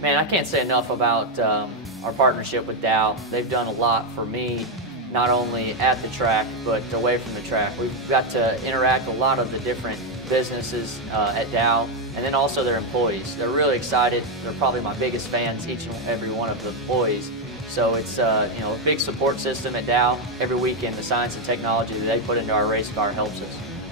Man, I can't say enough about um, our partnership with Dow. They've done a lot for me, not only at the track, but away from the track. We've got to interact a lot of the different businesses uh, at Dow, and then also their employees. They're really excited. They're probably my biggest fans, each and every one of the employees. So it's uh, you know a big support system at Dow. Every weekend, the science and technology that they put into our race car helps us.